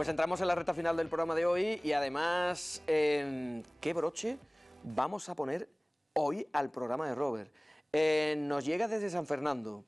Pues entramos en la recta final del programa de hoy y además, eh, ¿qué broche vamos a poner hoy al programa de Robert? Eh, nos llega desde San Fernando.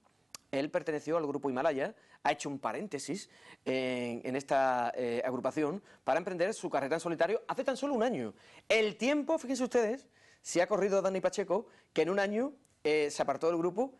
Él perteneció al grupo Himalaya, ha hecho un paréntesis en, esta eh, agrupación para emprender su carrera en solitario hace tan solo un año. El tiempo, fíjense ustedes, se ha corrido Dani Pacheco, que en un año eh, se apartó del grupo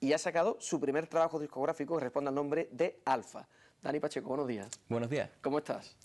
y ha sacado su primer trabajo discográfico que responde al nombre de Alfa. Dani Pacheco, buenos días. Buenos días. ¿Cómo estás?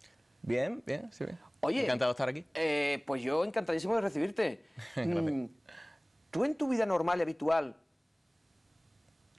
Bien, bien, sí, bien. Oye, Encantado de estar aquí. eh, pues yo encantadísimo de recibirte. Mm, ¿Tú en tu vida normal y habitual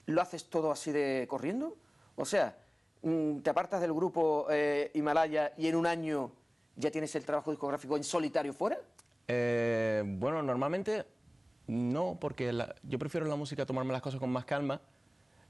lo haces todo así de corriendo? O sea, mm, te apartas del grupo eh, Himalaya y en un año ya tienes el trabajo discográfico en solitario fuera? Eh, bueno, normalmente no, porque la- yo prefiero en la música tomarme las cosas con más calma.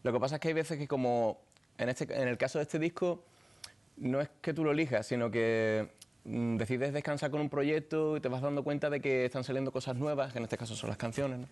Lo que pasa es que hay veces que como en, este, en el caso de este disco, no es que tú lo elijas, sino que mm, decides descansar con un proyecto y te vas dando cuenta de que están saliendo cosas nuevas, que en este caso son las canciones. ¿no?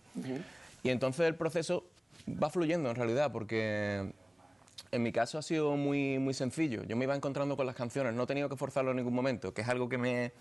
Y entonces el proceso va fluyendo en realidad, porque en mi caso ha sido muy, muy sencillo. Yo me iba encontrando con las canciones, no he tenido que forzarlo en ningún momento, que es algo que, me,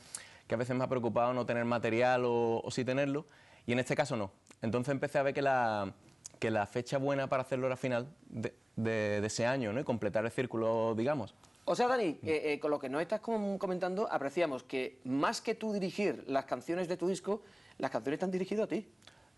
que a veces me ha preocupado no tener material o, o sí tenerlo, y en este caso no. Entonces empecé a ver que la, que la fecha buena para hacerlo era final de, de- de ese año, ¿no? y completar el círculo, digamos. O sea, Dani, eh, eh, con lo que nos estás com- comentando, apreciamos que más que tú dirigir las canciones de tu disco, las canciones te han dirigido a ti.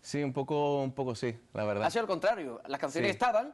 Sí, un poco, un poco sí, la verdad. Ha sido al contrario. Las canciones Sí. estaban,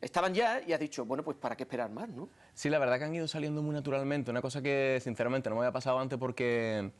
estaban ya y has dicho, bueno, pues ¿para qué esperar más, no? Sí, la verdad que han ido saliendo muy naturalmente, una cosa que sinceramente no me había pasado antes porque,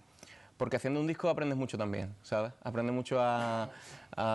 porque haciendo un disco aprendes mucho también, ¿sabes? Aprendes mucho a,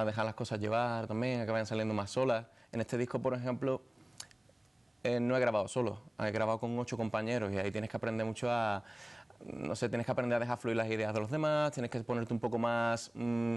dejar las cosas llevar también, a que vayan saliendo más solas. En este disco, por ejemplo, eh, no he grabado solo, he grabado con ocho compañeros y ahí tienes que aprender mucho a, no sé, tienes que aprender a dejar fluir las ideas de los demás, tienes que ponerte un poco más mm,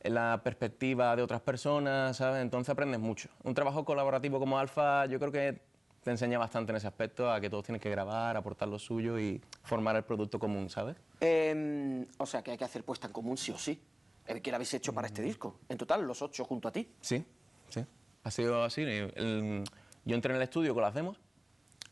en la perspectiva de otras personas, ¿sabes? Entonces aprendes mucho. Un trabajo colaborativo como Alfa yo creo que te enseña bastante en ese aspecto, a que todos tienen que grabar, aportar lo suyo y formar el producto común, ¿sabes? Eh, o sea, que hay que hacer puesta en común sí o sí. Lo habéis hecho para este disco. En total, los ocho junto a ti. Sí, sí. Ha sido así. El- yo entré en el estudio con las demos,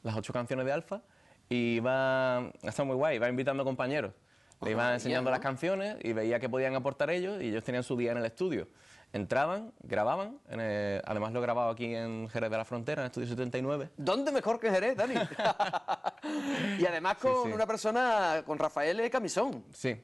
las ocho canciones de Alfa, y iba, está muy guay, iba invitando compañeros. Le iba Ajá, enseñando genial, las ¿no? canciones y veía que podían aportar ellos y ellos tenían su día en el estudio. Entraban, grababan, en el- además lo he grabado aquí en Jerez de la Frontera, en Estudio 79. ¿Dónde mejor que Jerez, Dani? y además con sí. una persona, con Rafael Camisón, Sí,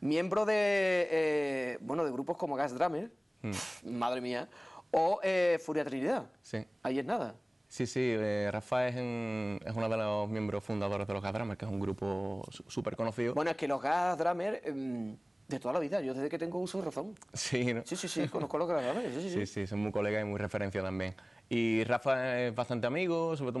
miembro de, eh, bueno, de grupos como Gas Drummer, madre mía, o eh, Furia Trinidad. sí. Ahí es nada. Sí, sí, eh, Rafa es, en- es uno de los miembros fundadores de los Gadramers, que es un grupo súper conocido. Bueno, es que los Gas Drummer, em, de toda la vida, yo desde que tengo uso de razón. Sí, ¿no? Sí, sí, sí, conozco los sí, sí, sí. Sí, sí, son muy colegas y muy referencia también. Y Rafa es bastante amigo, sobre todo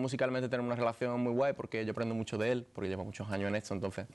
musicalmente tenemos una relación muy guay porque yo aprendo mucho de él, porque lleva muchos años en esto, entonces.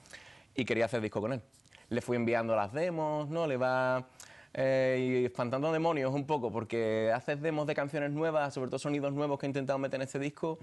Y quería hacer disco con él. Le fui enviando las demos, ¿no? Le va eh, y espantando demonios un poco, porque haces demos de canciones nuevas, sobre todo sonidos nuevos que he intentado meter en este disco,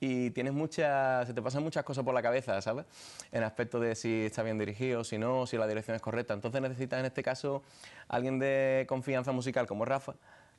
y tienes muchas, se te pasan muchas cosas por la cabeza, ¿sabes? En aspecto de si está bien dirigido, si no, si la dirección es correcta. Entonces necesitas en este caso alguien de confianza musical como Rafa,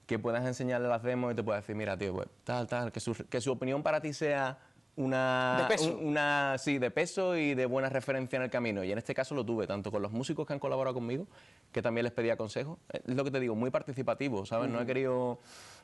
que puedas enseñarle las demos y te pueda decir, mira, tío, pues tal, tal, que su, que su opinión para ti sea una, De peso. un- una sí, de peso y de buena referencia en el camino. Y en este caso lo tuve, tanto con los músicos que han colaborado conmigo, que también les pedía consejos. Es lo que te digo, muy participativo, ¿sabes? No he querido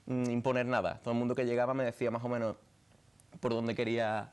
mm, imponer nada. Todo el mundo que llegaba me decía más o menos por dónde quería.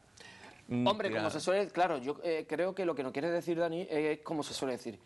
mm, Hombre, tirar. como se suele, claro, yo eh, creo que lo que no quiere decir Dani es como se suele decir,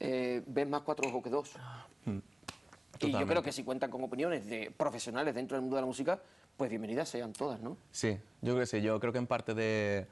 eh, ves más cuatro ojos que dos. Y yo creo que si cuentan con opiniones de profesionales dentro del mundo de la música, pues bienvenidas sean todas, ¿no? Sí, yo creo que sí. Yo creo que en parte de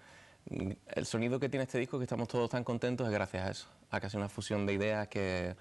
mm, el sonido que tiene este disco, que estamos todos tan contentos, es gracias a eso, a es una fusión de ideas que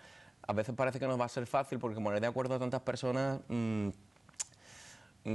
a veces parece que nos va a ser fácil porque poner de acuerdo a tantas personas mm,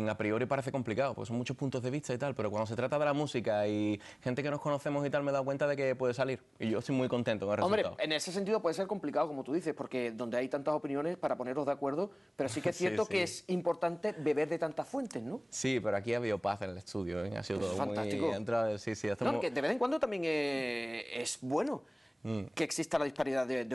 a priori parece complicado, porque son muchos puntos de vista y tal, pero cuando se trata de la música y gente que nos conocemos y tal, me he dado cuenta de que puede salir. Y yo estoy muy contento con el Hombre, resultado. en ese sentido puede ser complicado, como tú dices, porque donde hay tantas opiniones para poneros de acuerdo, pero sí que es cierto sí. que es importante beber de tantas fuentes, ¿no? Sí, pero aquí ha habido paz en el estudio, ¿eh? ha sido Pues todo fantástico. muy... sí, sí, No, estamos- que de vez en cuando también eh, es bueno Mm. que exista la disparidad de, de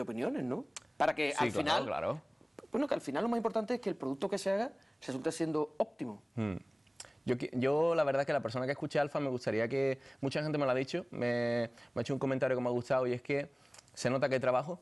opiniones, ¿no? Para que Sí, al claro, final, claro. Bueno, que al final lo más importante es que el producto que se haga resulte siendo óptimo. Mm. Yo, yo la verdad que la persona que escuche Alfa me gustaría que, mucha gente me lo ha dicho, me, me ha hecho un comentario que me ha gustado y es que se nota que hay trabajo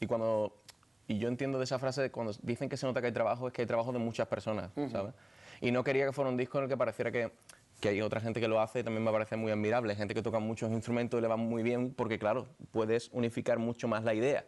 y cuando, y yo entiendo de esa frase, cuando dicen que se nota que hay trabajo es que hay trabajo de muchas personas, ¿sabes? Y no quería que fuera un disco en el que pareciera que, que hay otra gente que lo hace y también me parece muy admirable, gente que toca muchos instrumentos y le va muy bien porque claro, puedes unificar mucho más la idea.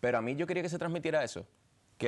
Pero a mí yo quería que se transmitiera eso,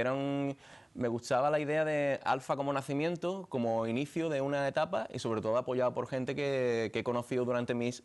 que. Me gustaba la idea de Alfa como nacimiento, como inicio de una etapa y sobre todo apoyado por gente que, que he conocido durante mis,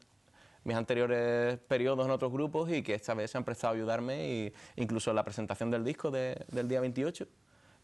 mis anteriores periodos en otros grupos y que esta vez se han prestado a ayudarme y incluso en la presentación del disco de- del día 28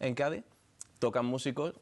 en Cádiz tocan músicos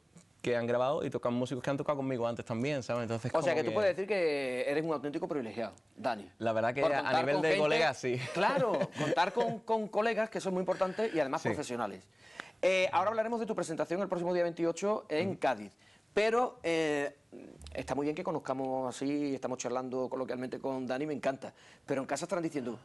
que han grabado y tocan músicos que han tocado conmigo antes también, ¿sabes? Entonces O sea que tú puedes decir que eres un auténtico privilegiado, Dani. La verdad que a nivel de gente- colegas, sí. Claro, contar con, con colegas que son muy importantes y además Sí. profesionales. Eh, ahora hablaremos de tu presentación el próximo día 28 en Cádiz. Pero eh, está muy bien que conozcamos así, estamos charlando coloquialmente con Dani, me encanta. Pero en casa estarán diciendo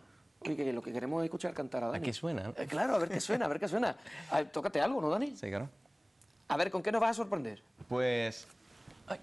que, que lo que queremos es escuchar cantar a Dani. qué suena? Eh, claro, a ver qué suena, a ver qué suena. A ver, tócate algo, ¿no, Dani? Sí, claro. A ver, ¿con qué nos vas a sorprender? Pues ay,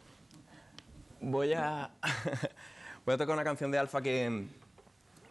voy a voy a tocar una canción de Alfa que,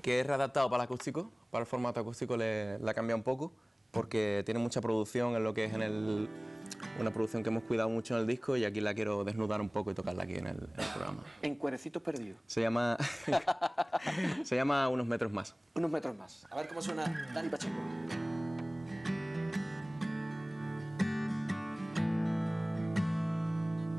que he readaptado para el acústico, para el formato acústico le, la he cambiado un poco porque tiene mucha producción en lo que es en el una producción que hemos cuidado mucho en el disco y aquí la quiero desnudar un poco y tocarla aquí en el, en el programa. En Cuerecitos Perdidos. Se llama se llama Unos metros más. Unos metros más. A ver cómo suena Dani Pacheco.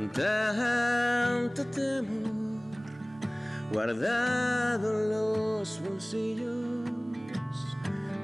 Con tanto temor, guardado en los bolsillos,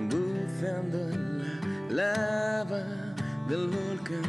buceando en la lava del volcán.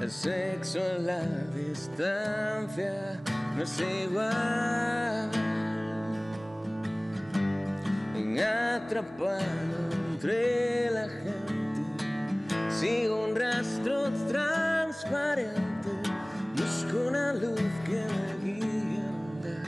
El sexo en la distancia no es igual. Atrapado entre la gente, sigo un rastro transparente. Busco una luz que me guíe a andar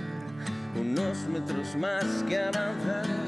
unos metros más que avanzar.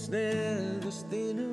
Guiños del destino.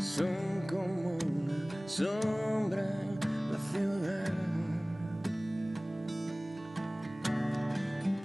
Son como una sombra en la ciudad.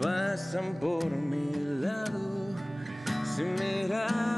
Pasan por mi lado sin mirar.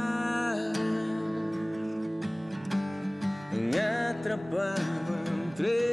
atrapado entre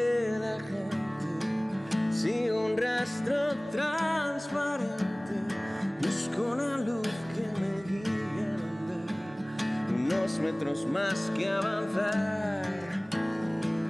metros más que avanzar.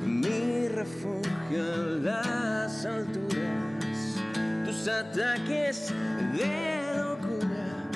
Mi refugio en las alturas, tus ataques de locura,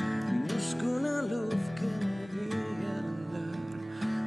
busco una luz que me guíe andar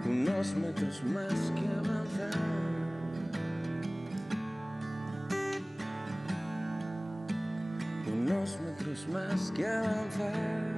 unos metros más que avanzar. Unos metros más que avanzar.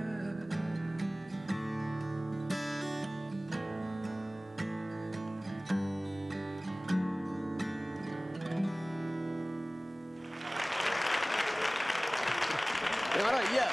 ¡Qué maravilla!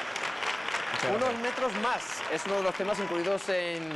Unos metros más es uno de los temas incluidos en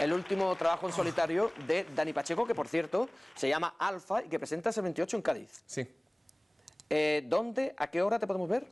el último trabajo en solitario de Dani Pacheco, que por cierto se llama Alfa y que presenta ese 28 en Cádiz. Sí. Eh, ¿Dónde, a qué hora te podemos ver?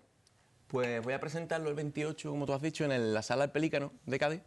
Pues voy a presentarlo el 28, como tú has dicho, en el- la sala del Pelícano de Cádiz.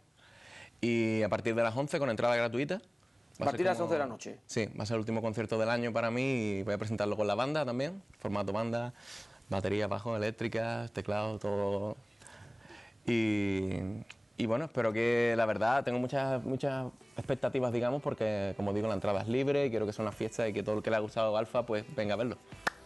Y a partir de las 11 con entrada gratuita. A partir de las 11 de la noche. Sí, va a ser el último concierto del año para mí y voy a presentarlo con la banda también, formato banda, batería, bajo, eléctrica, teclado, todo. Y, Y bueno, espero que la verdad tengo muchas muchas expectativas, digamos, porque como digo, la entrada es libre y quiero que sea una fiesta y que todo el que le ha gustado Alfa, pues venga a verlo.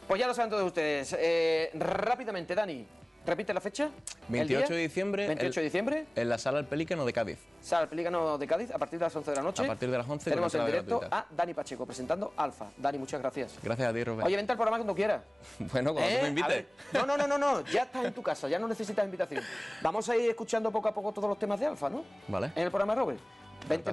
Pues ya lo saben todos ustedes. Eh, rápidamente, Dani, repite la fecha. el 28 día. de diciembre. 28 de diciembre. En la sala El Pelícano de Cádiz. Sala El Pelícano de Cádiz a partir de las 11 de la noche. A partir de las 11 con Tenemos en directo a Dani Pacheco presentando Alfa. Dani, muchas gracias. Gracias a ti, Rubén. Oye, vente al programa cuando quieras. bueno, cuando ¿Eh? tú me A invites. No, no, no, no, no, ya estás en tu casa, ya no necesitas invitación. Vamos a ir escuchando poco a poco todos los temas de Alfa, ¿no? Vale. En el programa Robert. 20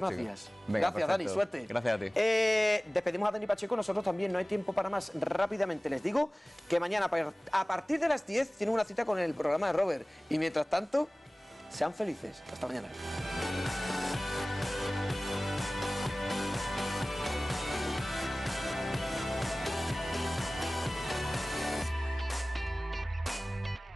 más días. Venga, Gracias, Dani, suerte. Gracias a ti. Eh, despedimos a Dani Pacheco, nosotros también, no hay tiempo para más. Rápidamente les digo que mañana a partir de las 10 tienen una cita con el programa de Robert. Y mientras tanto, sean felices. Hasta mañana.